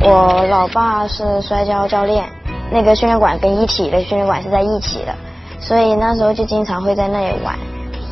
我老爸是摔跤教练，那个训练馆跟一体的训练馆是在一起的，所以那时候就经常会在那里玩。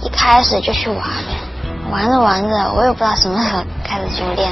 一开始就去玩呗，玩着玩着，我也不知道什么时候开始修炼。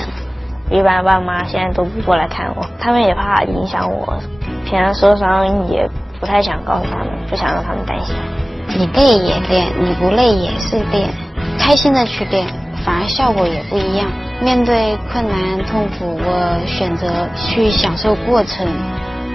一般爸妈现在都不过来看我，他们也怕影响我，平常受伤也不太想告诉他们，不想让他们担心。你累也练，你不累也是练，开心的去练，反而效果也不一样。面对困难痛苦，我选择去享受过程，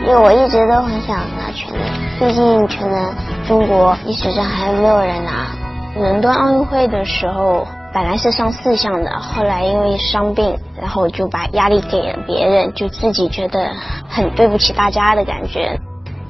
因为我一直都很想拿全能，毕竟全能中国历史上还没有人拿。伦敦奥运会的时候。本来是上四项的，后来因为伤病，然后就把压力给了别人，就自己觉得很对不起大家的感觉。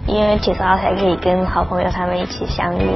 因为体操才可以跟好朋友他们一起相遇，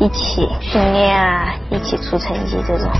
一起训练啊，一起出成绩这种。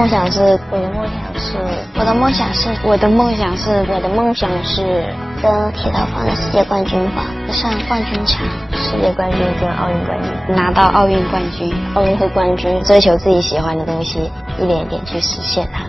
梦想是，我的梦想是，我的梦想是，我的梦想是，我的梦想是。跟铁道方的世界冠军吧，上冠军场，世界冠军跟奥运冠军，拿到奥运冠军、奥运会冠军，追求自己喜欢的东西，一点一点去实现它。